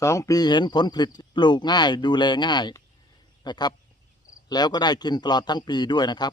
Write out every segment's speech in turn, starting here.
สองปีเห็นผลผลิตปลูกง่ายดูแลง่ายนะครับ แล้วก็ได้กินตลอดทั้งปีด้วยนะครับ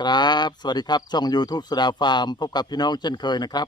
ครับ สวัสดีครับ ช่อง YouTube สุดาฟาร์ม พบกับพี่น้องเช่นเคยนะครับ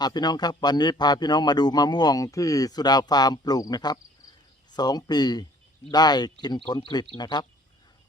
อาพี่น้องครับวันนี้พาพี่น้องมาดูมะม่วงที่สุดาฟาร์มปลูกนะครับสองปีได้กินผลผลิตนะครับ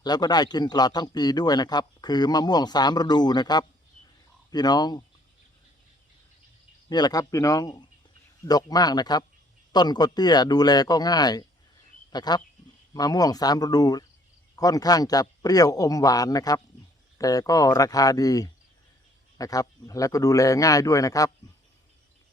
แล้วก็ได้กินตลอดทั้งปีด้วยนะครับ คือมะม่วงสามฤดูนะครับ พี่น้อง นี่แหละครับพี่น้องดกมากนะครับ ต้นก็เตี้ยดูแลก็ง่ายนะครับมะม่วงสามฤดูค่อนข้างจะเปรี้ยวอมหวานนะครับ แต่ก็ราคาดีนะครับ แล้วก็ดูแลง่ายด้วยนะครับ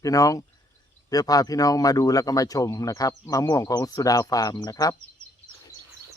พี่น้องเดี๋ยวพาพี่น้องมาดูแล้วก็มาชมนะครับมะม่วงของสุดาฟาร์มนะครับ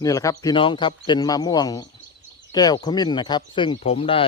นี่แหละครับพี่น้องครับเป็นมะม่วงแก้วขมิ้นนะครับ ซึ่งผมได้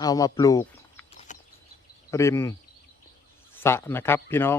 เอามาปลูกริม สะนะครับพี่น้อง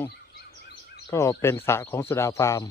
ก็เป็นสะของสุดาฟาร์ม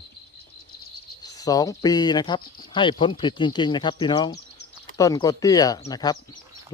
สองปีนะครับ ให้ผลผลิตจริง ๆ นะครับ พี่น้องต้นโกเตี้ยนะครับ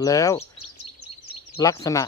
แล้วลักษณะ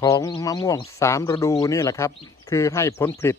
ของมะม่วงสามฤดูนี่แหละครับ คือให้ผลผลิต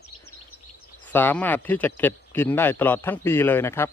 สามารถที่จะเก็บกินได้ตลอดทั้งปีเลยนะครับ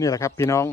นี่แหละครับพี่น้อง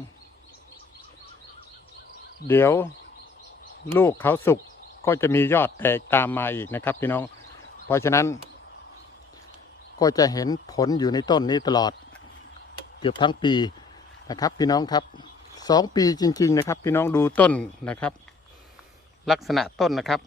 เดี๋ยวลูกเขาสุก ก็จะมียอดแตกตามมาอีกนะครับพี่น้อง เพราะฉะนั้น ก็จะเห็นผลอยู่ในต้นนี้ตลอดเกือบทั้งปีนะครับ พี่น้องครับสองปีจริง ๆ นะครับ พี่น้องดูต้นนะครับ ลักษณะต้นนะครับ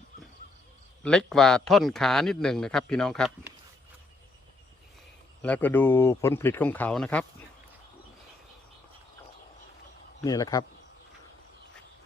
เล็กกว่าท่อนขานิดหนึ่งนะครับ พี่น้องครับ แล้วก็ดูผลผลิตของเขานะครับ นี่แหละครับ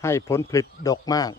ให้ผลผลิตดกมาก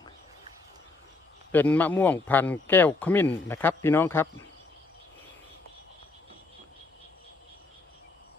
เป็นมะม่วงพันแก้วขมิ้นนะครับ พี่น้องครับ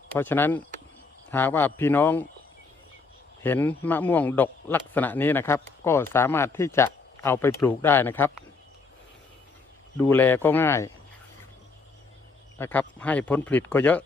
เพราะฉะนั้นหากว่าพี่น้องเห็นมะม่วงดกลักษณะนี้นะครับ ก็สามารถที่จะเอาไปปลูกได้นะครับ ดูแลก็ง่ายนะครับ ให้ผลผลิตก็เยอะ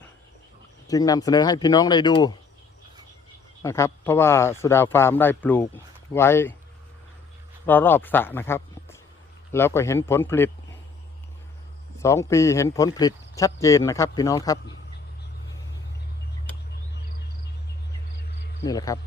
จึงนำเสนอให้พี่น้องได้ดูนะครับ เพราะว่าสุดาฟาร์มได้ปลูกไว้รอบๆสระนะครับ แล้วก็เห็นผลผลิตสองปีเห็นผลผลิตชัดเจนนะครับ พี่น้องครับ นี่แหละครับ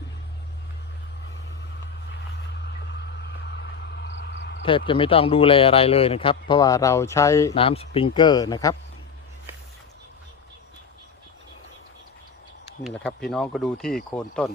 แทบจะไม่ต้องดูแลอะไรเลยนะครับ เพราะว่าเราใช้น้ำสปริงเกอร์นะครับนี่แหละครับ พี่น้องก็ดูที่โคนต้น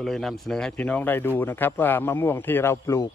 ก็เลยนำเสนอให้พี่น้องได้ดูนะครับ ว่ามะม่วงที่เราปลูก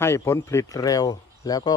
ให้ผลผลิตเร็ว แล้วก็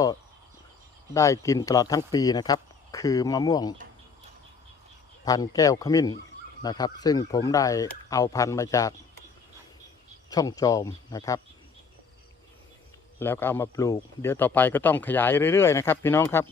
ได้กินตลอดทั้งปีนะครับ คือมะม่วง พันแก้วขมิ้นนะครับ ซึ่งผมได้เอาพันมาจากช่องจอมนะครับ แล้วก็เอามาปลูก เดี๋ยวต่อไปก็ต้องขยายเรื่อยๆนะครับ พี่น้องครับ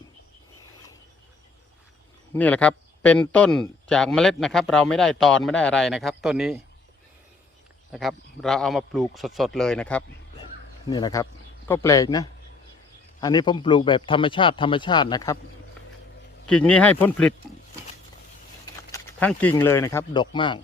นี่แหละครับเป็นต้นจากเมล็ดนะครับ เราไม่ได้ตอนไม่ได้อะไรนะครับ ต้นนี้ นะครับ เราเอามาปลูกสดๆเลยนะครับ นี่แหละครับ ก็แปลกนะ อันนี้ผมปลูกแบบธรรมชาติธรรมชาตินะครับ กิ่งนี้ให้ผลผลิต ทั้งกิ่งเลยนะครับ ดกมาก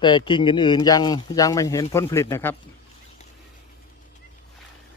แต่กิ่งอื่นๆยังยังไม่เห็นผลผลิตนะครับ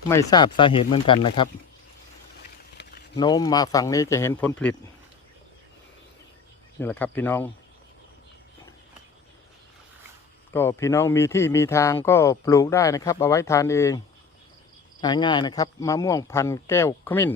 ไม่ทราบสาเหตุเหมือนกันนะครับ โน้มมาฝั่งนี้จะเห็นผลผลิตนี่แหละครับพี่น้อง ก็พี่น้องมีที่มีทางก็ปลูกได้นะครับ เอาไว้ทานเองง่ายๆนะครับมะม่วงพันแก้วขมิ้น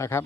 นะครับ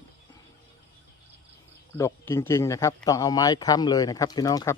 ดกจริงๆนะครับ ต้องเอาไม้ค้ำเลยนะครับ พี่น้องครับ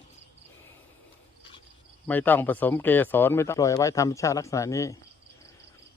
ไม่ต้องผสมเกสรไม่ต้องปล่อยไว้ธรรมชาติลักษณะนี้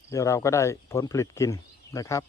เดี๋ยวเราก็ได้ผลผลิตกินนะครับ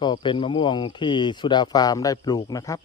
ก็เป็นมะม่วงที่สุดาฟาร์มได้ปลูกนะครับ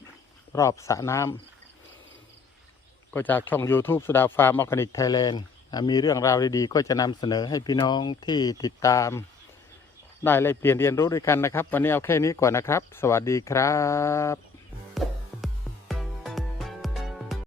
รอบสระน้ำ ก็จากช่อง YouTube สุดาฟาร์มออร์แกนิกไทยแลนด์มีเรื่องราวดีๆ ก็จะนำเสนอให้พี่น้องที่ติดตาม ได้เลยเปลี่ยนเรียนรู้ด้วยกันนะครับ วันนี้เอาแค่นี้ก่อนนะครับ สวัสดีครับ